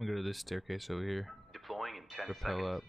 I'm gonna go to this staircase over here. Deploying in 10 Rappel seconds. up.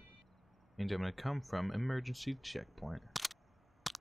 Means I'm gonna come from emergency checkpoint.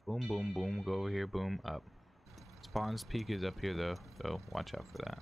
Boom, boom, boom. Go over here. Boom, up. Spawn's peak is up here though, so watch out for that.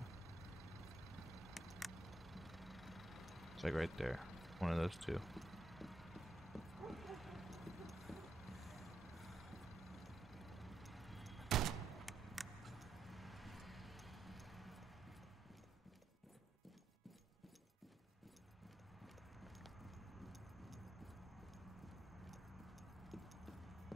It's like right there. One of those two.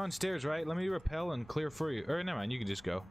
On stairs, right? Let me rappel and clear for you. Or never mind, you can just go.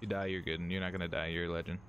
You die, you're good, and you're not gonna die. You're a legend.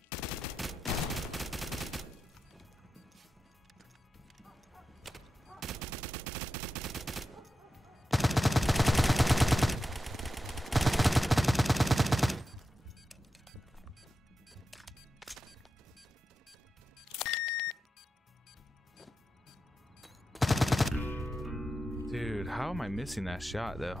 Dude, how am I missing that shot though?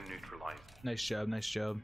All enemies have been neutralized. Nice job, nice job.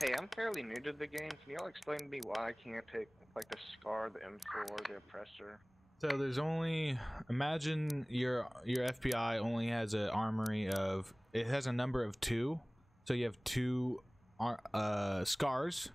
Hey, I'm fairly new to the game. Can y'all explain to me why I can't pick like the Scar, the M4, the Oppressor? So there's only imagine your your FBI only has an armory of it has a number of two, so you have two ar- uh scars,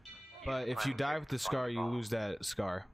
but if you die with the scar, you lose that scar.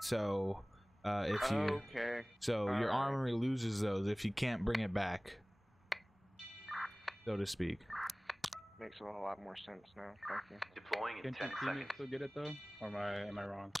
So uh, if you Okay. so your armory loses those if you can't bring it back, so to speak. Makes a whole lot more sense now. Thank you. Deploying in Can't your 10 teammates seconds. still get it though? Or am I am I wrong?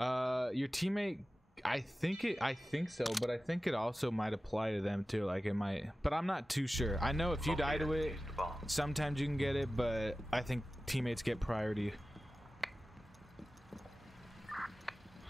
Uh, your teammate, I think it, I think so, but I think it also might apply to them too. Like it might, but I'm not too sure. I know if you die to it, defused the bomb. sometimes you can get it, but I think teammates get priority.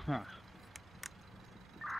Huh.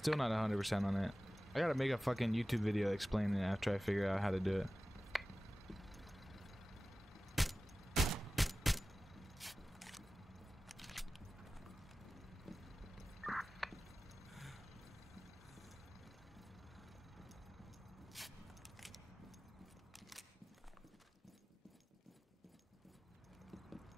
Still not 100% on it. I gotta make a fucking YouTube video explaining it after I figure out how to do it.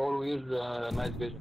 Use uh, night vision.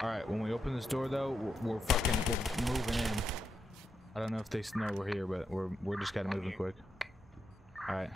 All right, when we open this door though, we're, we're fucking we're moving in. I don't know if they know we're here, but we're we're just gotta move in quick. All right.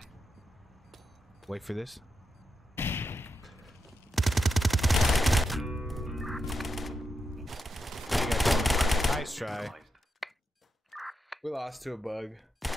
Wait for this. Nice try. We lost to a bug. All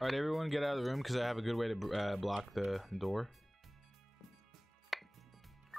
right, everyone, get out of the room because I have a good way to uh, block the door.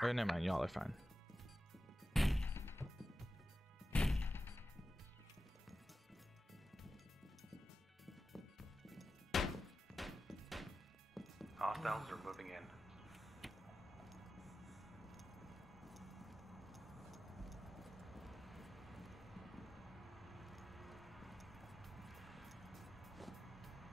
Or never mind, y'all are fine.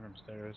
From stairs.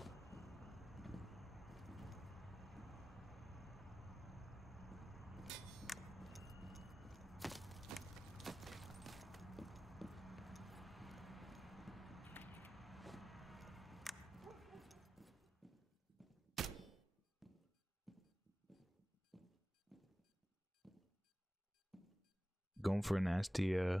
Going for a nasty, uh,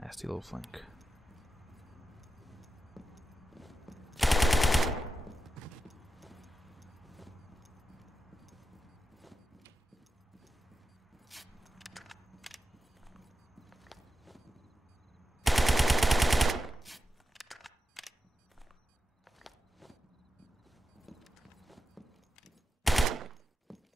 nasty little flank.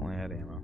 Only had ammo.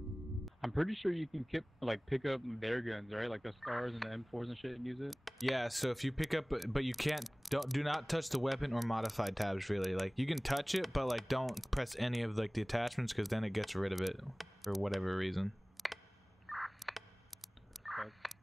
I'm pretty sure you can keep, like pick up their guns, right? Like the scars and the M4s and shit and use it. Yeah, so if you pick up, but you can't, don't, do not touch the weapon or modified tabs. Really, like you can touch it, but like don't press any of like the attachments because then it gets rid of it for whatever reason.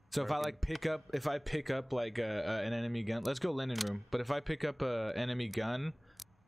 So if I like pick up, if I pick up like uh, uh, an enemy gun, let's go linen room. But if I pick up a enemy gun,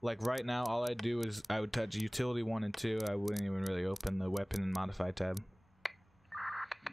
like right now, all I do is I would touch utility one and two. I wouldn't even really open the weapon and modify tab.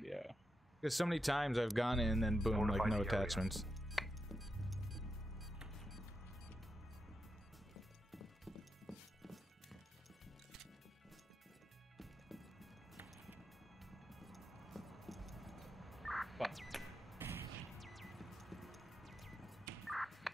Yeah. Because so many times I've gone in and then boom, like no the area. attachments.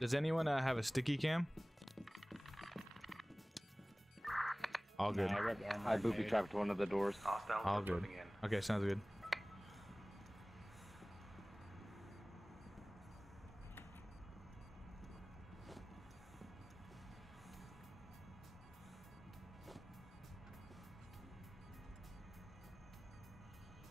Does anyone uh, have a sticky cam? All good. Nah, I. I booby trapped one of the doors. All good. in. Okay, sounds good.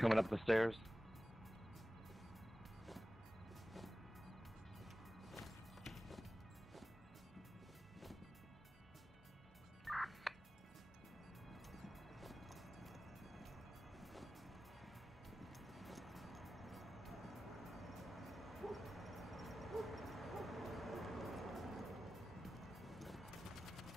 Coming up the stairs.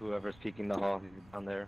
Whoever's peeking the hall, he's down there.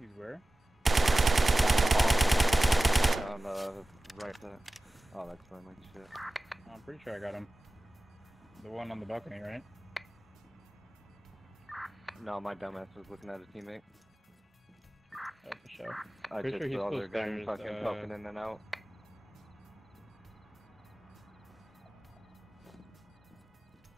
He's where? On the right side. Oh, that's like shit. I'm pretty sure I got him. The one on the balcony, right? No, my dumbass was looking at his teammate. Oh, for sure. I Pretty just sure he's saw their gun fucking uh, poking in and out.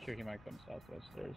Pretty sure he might come southwest stairs.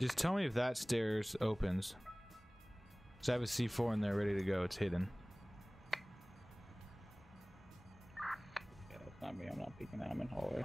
Just tell me if that stairs opens. Cause I have a C4 in there ready to go. It's hidden. Yeah, that's not me. I'm not peeking that. I'm in hallway.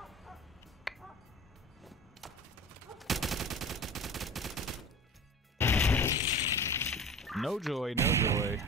No joy, no joy.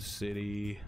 City.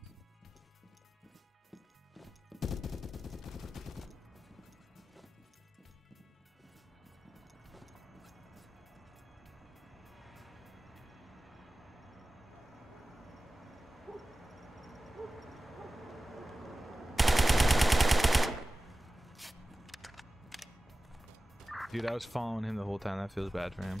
Dude, I was following him the whole time. That feels bad for him.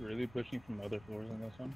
They really pushing from other floors on this one?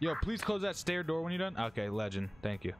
Yo, please close that stair door when you're done. Okay, legend. Thank you.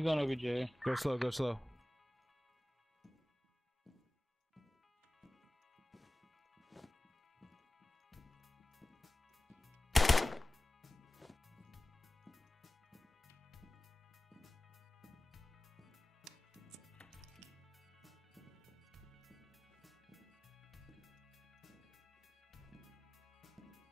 He's on OBJ. Go slow, go slow.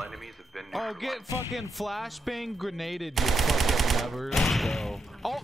All enemies have been Oh, get fucking flashbang grenaded, you fucking never. Go. Oh!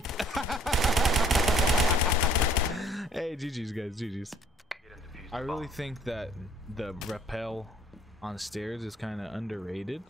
hey, GG's, guys, GG's. I really think that the rappel on stairs is kind of underrated,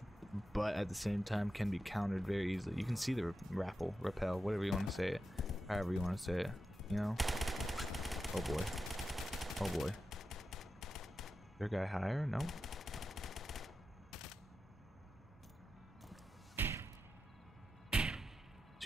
but at the same time can be countered very easily. You can see the rappel, rappel, whatever you want to say it, however you want to say it, you know? Oh boy. Oh boy. Your guy higher? No.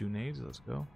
Two nades, let's go.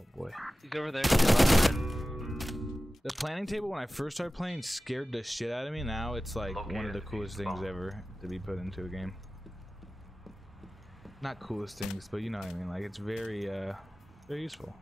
Oh boy. He's over there. The planning table when I first started playing scared the shit out of me. Now it's like one of the the coolest things bomb. ever to be put into a game. Not coolest things, but you know what I mean. Like it's very, uh, very useful.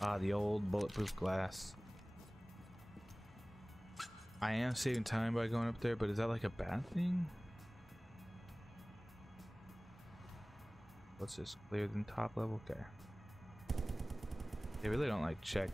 Ah, the old bulletproof glass. I am saving time by going up there, but is that like a bad thing? What's this? Clear than top level? Okay. They really don't like check.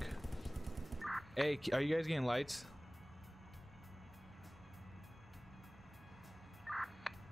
Hey, are you guys getting lights?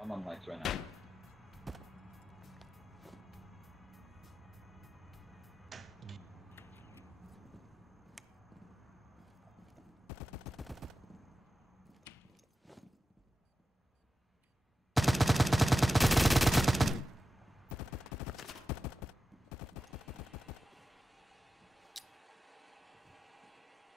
I'm on lights right now.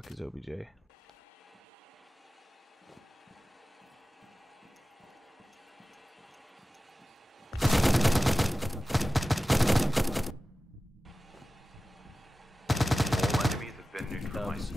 Fuck is OBJ? All enemies have been neutralized.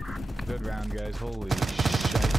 Good round, guys. Holy shit.